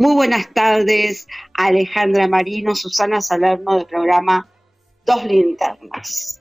Muy buenas tardes, Alejandra Marino, Susana Salerno del programa Dos Linternas.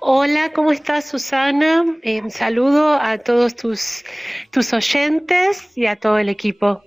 Hola, ¿cómo estás Susana? Eh, saludo a todos tus, tus oyentes y a todo el equipo.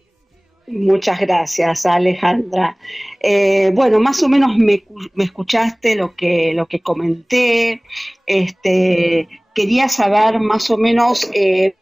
Muchas gracias, Alejandra. Eh, bueno, más o menos me, escuchaste lo que, lo que comenté. Este, quería saber más o menos eh,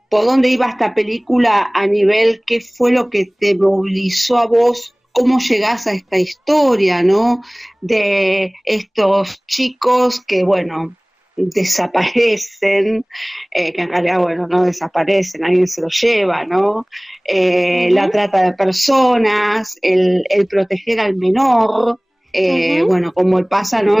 por dónde iba esta película a nivel, qué fue lo que te movilizó a vos, cómo llegás a esta historia, ¿no? De estos chicos que, bueno, desaparecen, eh, que en realidad, bueno, no desaparecen, alguien se los lleva, ¿no? Eh, la trata de personas, el, proteger al menor, eh, bueno, como pasa, ¿no?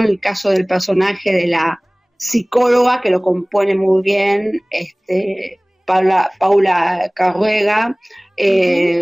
El caso del personaje de la psicóloga, que lo compone muy bien, este, Paula, Paula Carruega,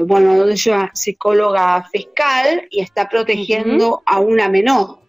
bueno, donde es una psicóloga fiscal y está protegiendo a una menor.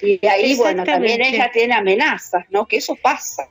Y ahí, bueno, también ella tiene amenazas, ¿no? Que eso pasa.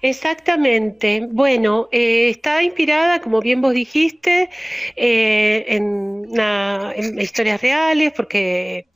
Exactamente. Bueno, eh, está inspirada, como bien vos dijiste, eh, en, historias reales, porque,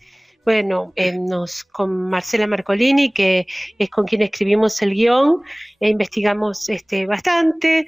bueno, nos, con Marcela Marcolini, que es con quien escribimos el guion, e investigamos este, bastante.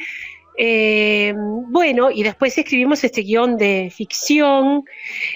Eh, bueno, y después escribimos este guion de ficción,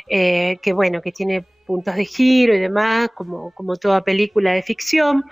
que bueno, que tiene puntos de giro y demás, como, como toda película de ficción.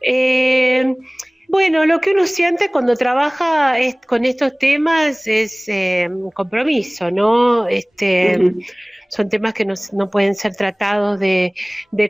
Eh, bueno, lo que uno siente cuando trabaja con estos temas es eh, compromiso, ¿no? Este, Son temas que no, pueden ser tratados de,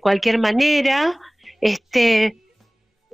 cualquier manera. Este,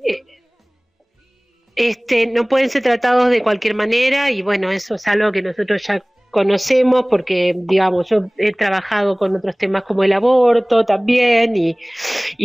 eh, este, no pueden ser tratados de cualquier manera y bueno, eso es algo que nosotros ya conocemos porque, digamos, yo he trabajado con otros temas como el aborto también y,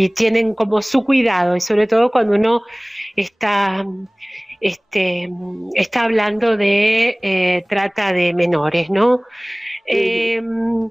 tienen como su cuidado y sobre todo cuando uno está, este, está hablando de eh, trata de menores, ¿no? Em,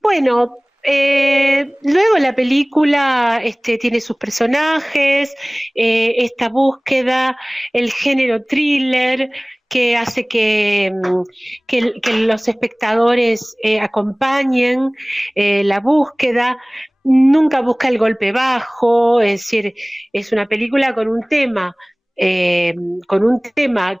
bueno, eh, luego la película este, tiene sus personajes, eh, esta búsqueda, el género thriller, que hace que, mm, los espectadores eh, acompañen la búsqueda. Nunca busca el golpe bajo, es decir, es una película con un tema eh, con un tema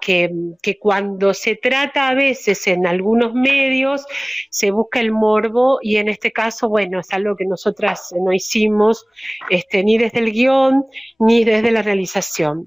que, cuando se trata a veces en algunos medios se busca el morbo y en este caso, bueno, es algo que nosotras no hicimos este, ni desde el guion ni desde la realización.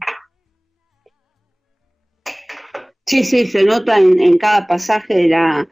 Sí, sí, se nota en, cada pasaje de la,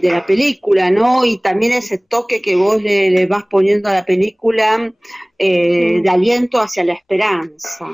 de la película, ¿no? Y también ese toque que vos le, vas poniendo a la película eh, de aliento hacia la esperanza.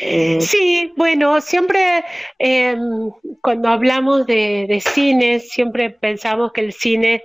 Eh, sí, bueno, siempre em, cuando hablamos de, de cine, siempre pensamos que el cine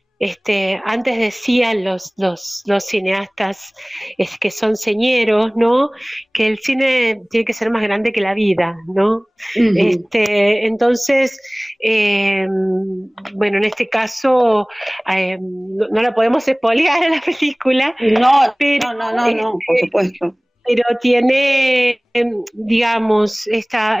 este, antes decían los, los, cineastas es que son señeros, ¿no? Que el cine tiene que ser más grande que la vida, ¿no? este, entonces, em, bueno, en este caso em, no, la podemos espolear a la película. No, pero, no, no, no, por este, supuesto. Pero tiene, em, digamos, esta,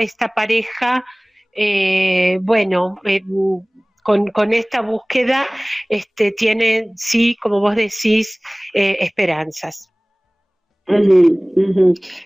esta pareja, eh, bueno, con, esta búsqueda este, tiene, sí, como vos decís, eh, esperanzas.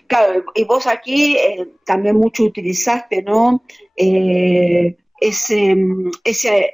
Claro, y vos aquí eh, también mucho utilizaste, ¿no? Eh, ese, ese,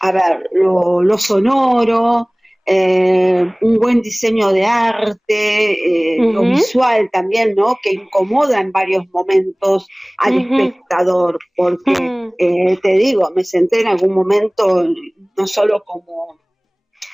a ver, lo sonoro, eh, un buen diseño de arte, eh, lo visual también, ¿no? Que incomoda en varios momentos al espectador, porque eh, te digo, me senté en algún momento no solo como,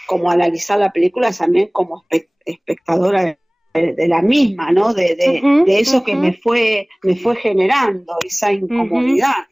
como analizar la película, también como espectadora de, la misma, ¿no? De, de, eso que me fue, me fue generando, esa incomodidad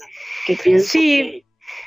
que pienso sí.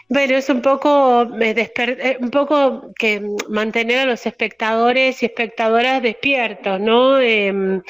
Bueno, es un poco, eh, un poco que mantener a los espectadores y espectadoras despiertos, ¿no? Em,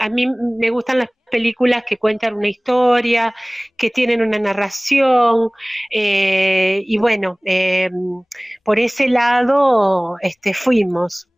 a mí me gustan las películas que cuentan una historia, que tienen una narración, eh, y bueno, em, por ese lado este, fuimos.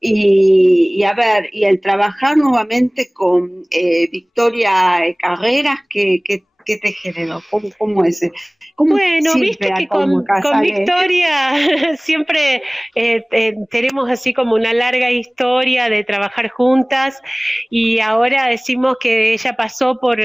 Y, a ver, y el trabajar nuevamente con eh, Victoria Carreras, ¿qué, qué, te generó? ¿Cómo, cómo es? bueno, viste que con, Victoria siempre eh, eh, tenemos así como una larga historia de trabajar juntas y ahora decimos que ella pasó por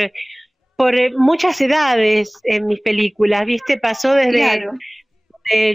por muchas edades en mis películas, ¿viste? Pasó desde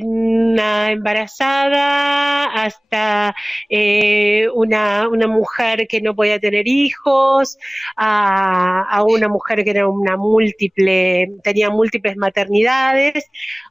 una embarazada hasta eh, una, una, mujer que no podía tener hijos, a, una mujer que era una múltiple, tenía múltiples maternidades,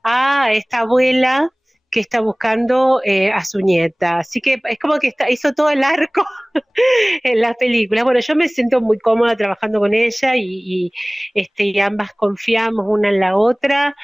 a esta abuela que está buscando eh, a su nieta. Así que es como que está, hizo todo el arco en las películas. Bueno, yo me siento muy cómoda trabajando con ella y, este, y ambas confiamos una en la otra.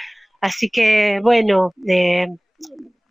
Así que, bueno, eh,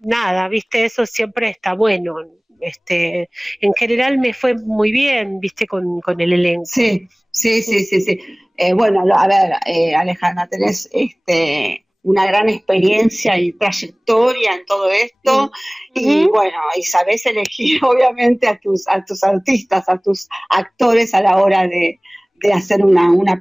nada, viste, eso siempre está bueno. Este, en general me fue muy bien, viste, con, con el elenco. Sí, sí, sí, sí, sí. Eh, bueno, a ver, eh, Alejandra, tenés este, una gran experiencia y trayectoria en todo esto y bueno, y sabés elegir obviamente a tus, a tus artistas, a tus actores a la hora de, de hacer una, una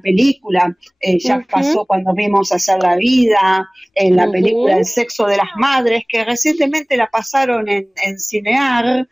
película. Eh, ya pasó cuando vimos Hacer la Vida, en la película El sexo de las madres, que recientemente la pasaron en, en Cinear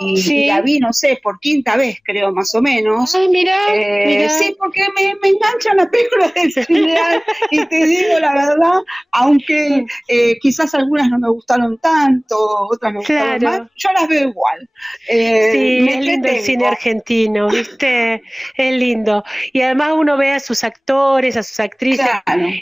y, la vi, no sé, por quinta vez creo más o menos. Ay, mira, eh, Sí, porque me, me enganchan las películas del Cinear y te digo la verdad, aunque eh, quizás algunas no me gustaron tanto, otras me gustaron más, yo las veo igual. sí, es lindo el cine argentino, ¿viste? Es lindo. Y además uno ve a sus actores, a sus actrices.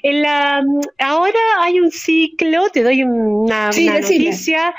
En la, ahora hay un ciclo, te doy una, noticia.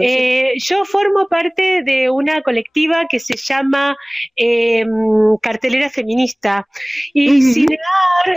Eh, yo formo parte de una colectiva que se llama em, Cartelera Feminista. Y Cinear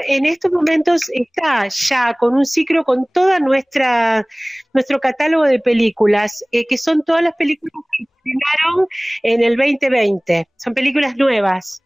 en estos momentos está ya con un ciclo con toda nuestra nuestro catálogo de películas, eh, que son todas las películas que estrenaron en el 2020. Son películas nuevas.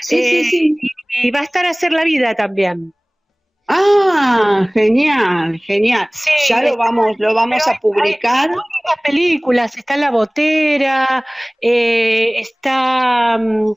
Sí, sí, eh, sí. Y, va a estar a hacer la vida también. Ah, genial, genial. ya lo vamos, lo vamos a publicar. Hay, películas, está La Botera, eh, está mm,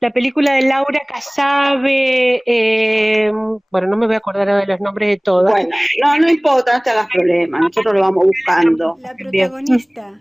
la película de Laura Casabe, eh, bueno, no me voy a acordar de los nombres de todas. Bueno, no, no importa, no te hagas problema, nosotros lo vamos buscando. La protagonista.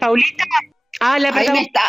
Paulita Ah, la ahí, está,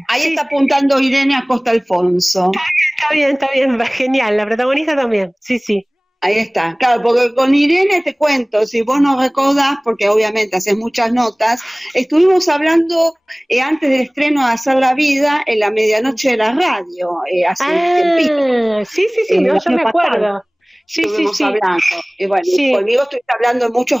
ahí está apuntando Irene Acosta Alfonso. Está bien, está bien, va genial. La protagonista también, sí, sí. Ahí está, claro, porque con Irene te cuento, si vos no recordás, porque obviamente haces muchas notas, estuvimos hablando eh, antes del estreno de Hacer la Vida en la medianoche de la radio, eh, hace un tiempito. Sí, sí, sí, yo me acuerdo. Sí, sí, sí. hablando. Y bueno, conmigo estoy hablando de muchos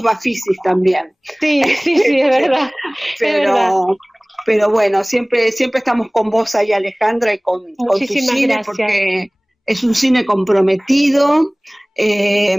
bafisis también. Sí, sí, sí, es verdad. Pero, pero bueno, siempre, siempre estamos con vos ahí, Alejandra, y con, con tu cine, porque es un cine comprometido. Eh,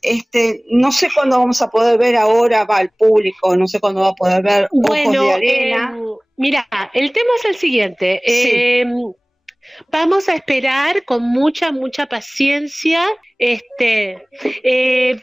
este, no sé cuándo vamos a poder ver ahora, va al público, no sé cuándo va a poder ver Ojos de Arena. Eh, mira, el tema es el siguiente. Eh, Vamos a esperar con mucha, mucha paciencia, este,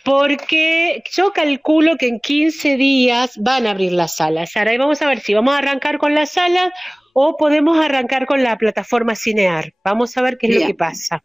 porque yo calculo que en 15 días van a abrir las salas. Ahora vamos a ver si vamos a arrancar con las salas o podemos arrancar con la plataforma Cinear. Vamos a ver qué es lo que pasa.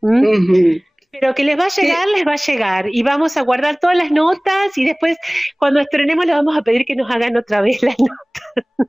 ¿Mm? Pero que les va a llegar, les va a llegar. Y vamos a guardar todas las notas y después, cuando estrenemos, les vamos a pedir que nos hagan otra vez las notas.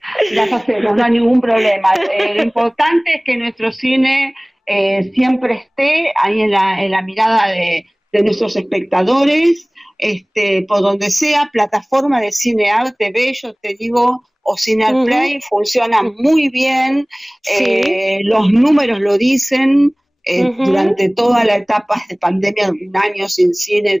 las hacemos, no hay ningún problema. Eh, lo importante es que nuestro cine eh, siempre esté ahí en la, en la mirada de, nuestros espectadores, este, por donde sea, plataforma de cine arte, yo te digo, o Play, funcionan muy bien, eh, los números lo dicen, Durante toda la etapa de pandemia, un año sin cine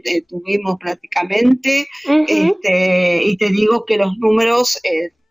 tuvimos prácticamente, este, y te digo que los números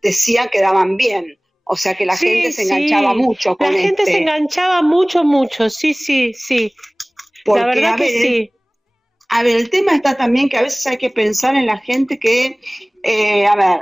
decían que daban bien. O sea que la gente se enganchaba mucho con La gente se este enganchaba mucho, mucho, sí, sí, sí. la verdad que sí. A ver, el tema está también que a veces hay que pensar en la gente que, eh, a ver,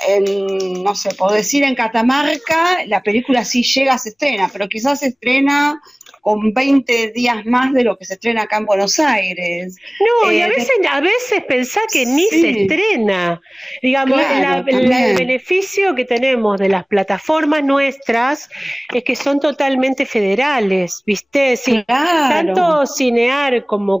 no sé, puedo decir en Catamarca, la película sí llega, se estrena, pero quizás se estrena con 20 días más de lo que se estrena acá en Buenos Aires. No, y a eh, veces, a veces pensá que ni se estrena. Digamos, el beneficio que tenemos de las plataformas nuestras es que son totalmente federales, ¿viste? Sí, Tanto cinear como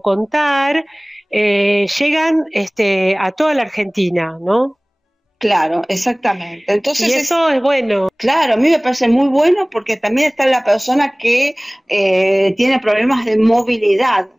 contar eh, llegan este, a toda la Argentina, ¿no? Claro, exactamente. Entonces, y eso es, bueno. Claro, a mí me parece muy bueno porque también está la persona que eh, tiene problemas de movilidad.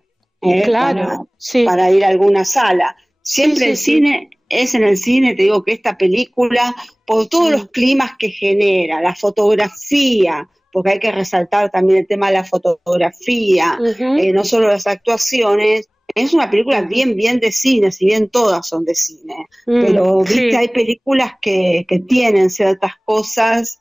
¿eh? claro, para, ir a alguna sala. Siempre el cine es en el cine, te digo que esta película, por todos los climas que genera, la fotografía, porque hay que resaltar también el tema de la fotografía, eh, no solo las actuaciones, es una película bien, bien de cine, si bien todas son de cine, mm, pero viste, hay películas que, que tienen ciertas cosas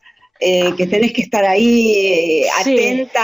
eh, que tenés que estar ahí eh, atenta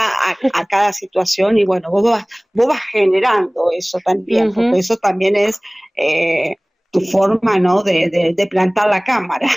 a, cada situación y bueno, vos vas, vos vas generando eso también, porque eso también es eh, tu forma, ¿no? De, de, plantar la cámara.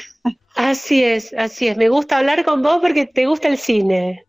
Así es, así es. Me gusta hablar con vos porque te gusta el cine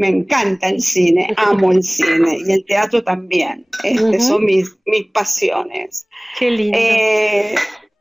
me encanta el cine, amo el cine y el teatro también. Este, Son mis, mis pasiones. Qué lindo. Eh,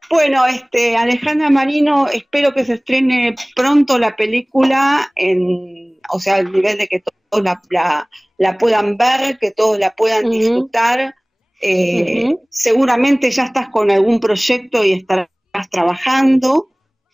bueno, este, Alejandra Marino, espero que se estrene pronto la película, en, o sea, al nivel de que todos la, la, puedan ver, que todos la puedan disfrutar. Eh, seguramente ya estás con algún proyecto y estarás trabajando.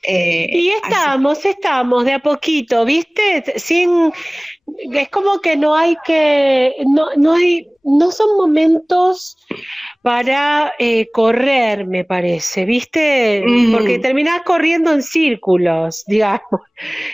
Eh, y estamos, estamos de a poquito, ¿viste? Sin, es como que no hay que, no, no hay, no son momentos para eh, correr, me parece, ¿viste? Mm. Porque terminás corriendo en círculos, digamos.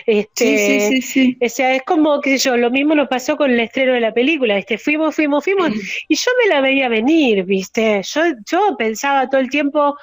Este, sí, sí, sí, sí, O sea, es como, sé yo, lo mismo nos pasó con el estreno de la película, este, fuimos, fuimos, fuimos, mm. y yo me la veía venir, ¿viste? Yo, yo pensaba todo el tiempo,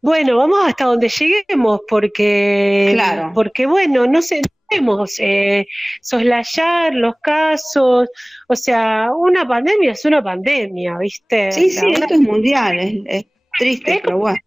bueno, vamos hasta donde lleguemos, porque, claro. porque bueno, no sé, podemos eh, soslayar los casos, o sea, una pandemia es una pandemia, ¿viste? Sí, sí, esto es mundial, es, triste, pero bueno.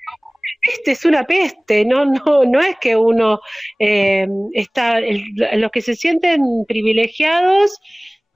Peste es una peste, no, no, no es que uno eh, está, los que se sienten privilegiados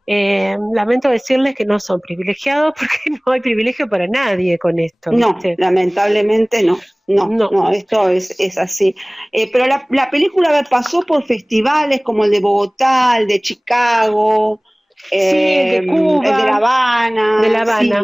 eh, lamento decirles que no son privilegiados porque no hay privilegio para nadie con esto. No, lamentablemente no. No, no, esto es, es así. Eh, pero la, la, película pasó por festivales como el de Bogotá, el de Chicago, eh, el de Cuba, el de La Habana. De La Habana.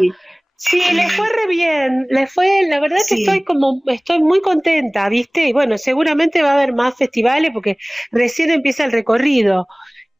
Sí. le fue re bien, le fue, la verdad que estoy como, estoy muy contenta, ¿viste? Y bueno, seguramente va a haber más festivales porque recién empieza el recorrido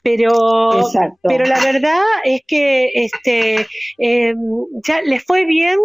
pero, pero la verdad es que este, em, ya le fue bien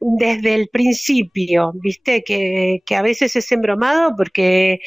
desde el principio, viste, que, que a veces es embromado porque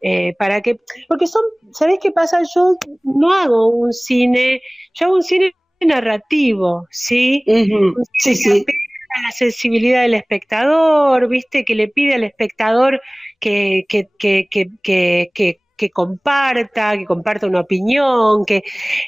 eh, para que, porque son, ¿sabés qué pasa? Yo no hago un cine, yo hago un cine narrativo, ¿sí? Sí, sí. la sensibilidad del espectador, viste, que le pide al espectador que, que, que, que que comparta, que comparta una opinión, que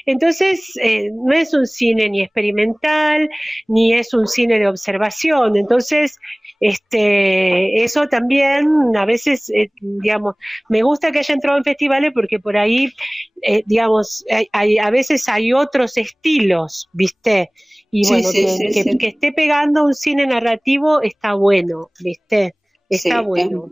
entonces eh, no es un cine ni experimental, ni es un cine de observación, entonces este eso también a veces eh, digamos me gusta que haya entrado en festivales porque por ahí eh, digamos hay, a veces hay otros estilos, ¿viste? Y bueno, que, esté pegando un cine narrativo está bueno, ¿viste? Está bueno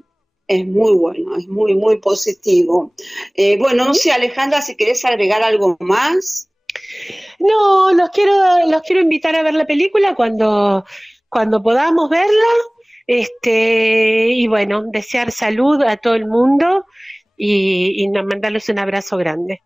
es muy bueno, es muy, muy positivo. Eh, bueno, no sé, Alejandra, si querés agregar algo más. No, los quiero, los quiero invitar a ver la película cuando, cuando podamos verla. Este, y bueno, desear salud a todo el mundo y, mandarles un abrazo grande.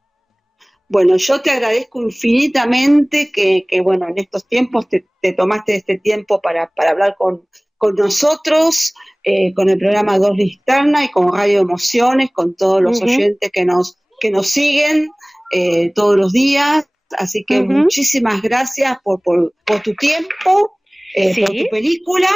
Bueno, yo te agradezco infinitamente que, que bueno, en estos tiempos te, te tomaste este tiempo para, para hablar con, con nosotros, eh, con el programa Dos Listerna y con Radio Emociones, con todos los oyentes que nos, que nos siguen eh, todos los días. Así que muchísimas gracias por, por, tu tiempo, eh, por tu película.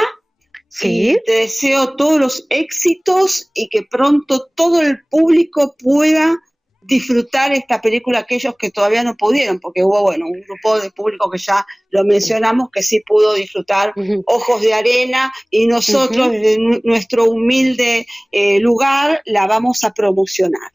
Sí. te deseo todos los éxitos y que pronto todo el público pueda disfrutar esta película aquellos que todavía no pudieron, porque hubo, bueno, un grupo de público que ya lo mencionamos que sí pudo disfrutar Ojos de Arena y nosotros desde nuestro humilde eh, lugar la vamos a promocionar.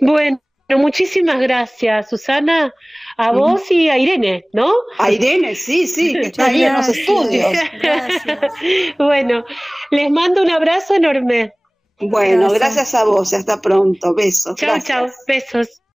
Bueno, muchísimas gracias, Susana. a vos y a Irene, ¿no? A Irene, sí, sí, que está ahí en los estudios. bueno, les mando un abrazo enorme. Bueno, gracias, a vos, hasta pronto, besos. Chao, chao, besos.